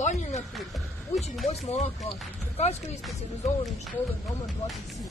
Даніна Фір, учень 8 класу Черкаської спеціалізованої школи номер 27.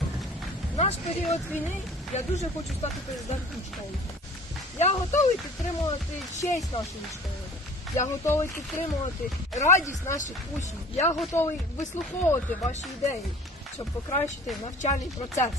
В наш період війни я дуже хочу стати президентом школи. Я готовий підтримувати честь нашої школи. Я готовий підтримувати радість наших учнів. Я готовий вислуховувати ваші ідеї, щоб покращити навчальний процес.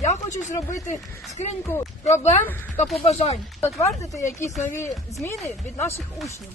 Я хочу зробити скриньку проблем та побажань, затвердити якісь нові зміни від наших учнів.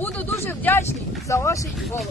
Буду дуже вдячний за ваш голос.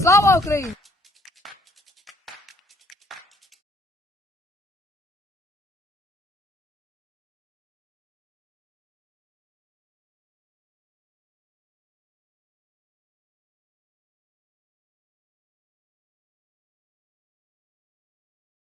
Слава Україні!